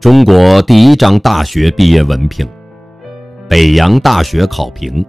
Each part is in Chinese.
中国第一张大学毕业文凭，北洋大学考评。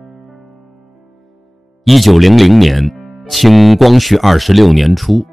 一九零零年，清光绪二十六年初，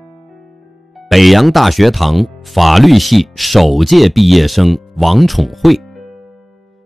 北洋大学堂法律系首届毕业生王宠惠，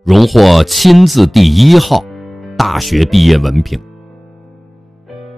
荣获亲自第一号大学毕业文凭。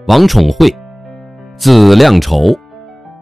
王宠惠，字亮筹，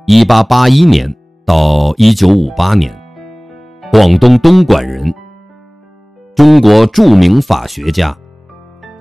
一八八一年到一九五八年。广东东莞人，中国著名法学家，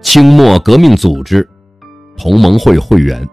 清末革命组织同盟会会员。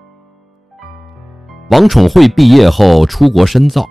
王宠惠毕业后出国深造，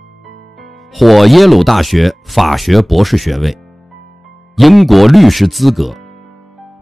获耶鲁大学法学博士学位，英国律师资格，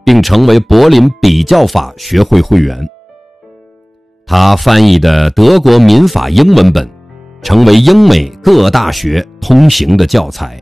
并成为柏林比较法学会会员。他翻译的德国民法英文本，成为英美各大学通行的教材。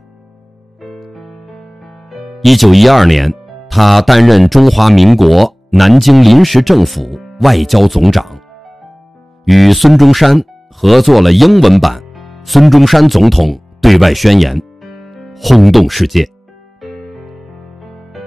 一九一二年，他担任中华民国南京临时政府外交总长，与孙中山合作了英文版《孙中山总统对外宣言》，轰动世界。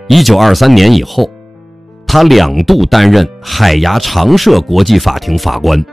一九二三年以后，他两度担任海牙常设国际法庭法官。